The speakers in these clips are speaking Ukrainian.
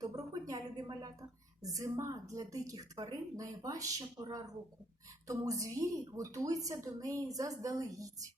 Доброго дня, любі малята! Зима для диких тварин найважча пора року, тому звірі готуються до неї заздалегідь.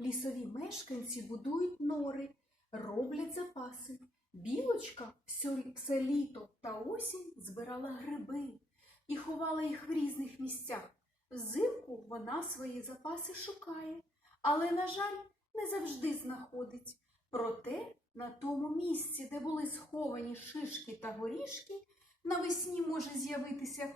Лісові мешканці будують нори, роблять запаси. Білочка все, літо та осінь збирала гриби і ховала їх в різних місцях. Взимку вона свої запаси шукає, але, на жаль, не завжди знаходить. Проте на тому місці, де були сховані шишки та горішки, навесні може з'явитися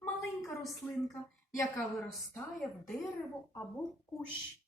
маленька рослинка, яка виростає в дерево або в кущ.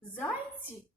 Зайці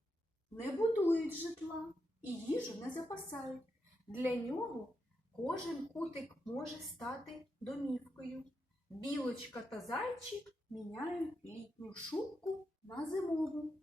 не будують житла і їжу не запасають. Для нього кожен кутик може стати домівкою. Білочка та зайчик міняють літню шубку на зимову.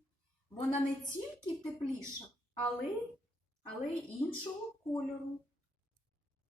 Вона не тільки тепліша, але, але іншого кольору.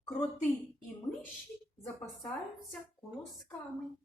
Кроти і миші запасаються колосками.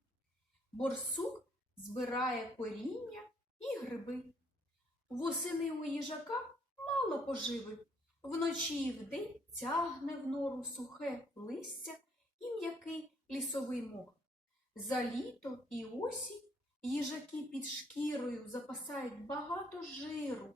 Борсук збирає коріння і гриби. Восени у їжака мало поживи. Вночі і вдень тягне в нору сухе листя і м'який лісовий мох. За літо і осінь їжаки під шкірою запасають багато жиру,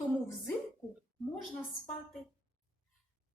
тому взимку можна спати.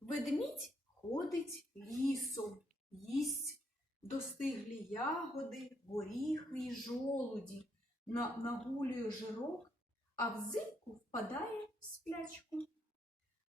Ведмідь ходить лісом, їсть достиглі ягоди, горіхи й жолуді, на- нагулює жирок, а взимку впадає в сплячку.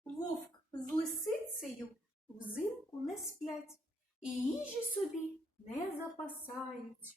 Вовк з лисицею взимку не сплять і їжі собі не запасають.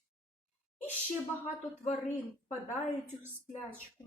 І ще багато тварин впадають у сплячку.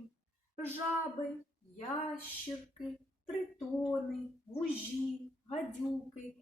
Жаби, ящірки, тритони, вужі, гадюки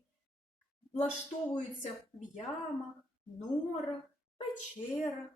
влаштовуються в ямах, норах, печерах,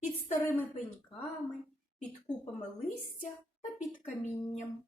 під старими пеньками, під купами листя та під камінням.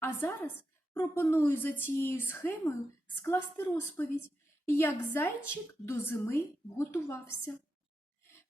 А зараз пропоную за цією схемою скласти розповідь, як зайчик до зими готувався.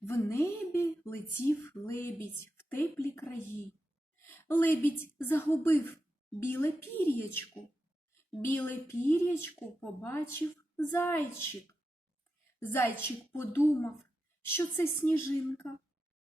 В небі летів лебідь теплі краї. Лебідь загубив біле пір'ячко. Біле пір'ячко побачив зайчик. Зайчик подумав, що це сніжинка.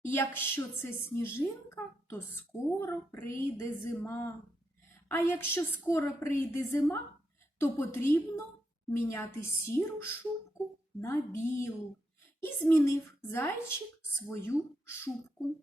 Якщо це сніжинка, то скоро прийде зима. А якщо скоро прийде зима, то потрібно міняти сіру шубку на білу. І змінив зайчик свою шубку.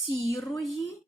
Сірої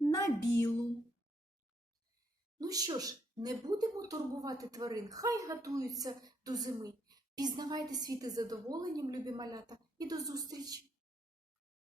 на білу. Ну що ж, не будемо турбувати тварин, хай готуються до зими. Пізнавайте світи задоволенням, любі малята, і до зустрічі!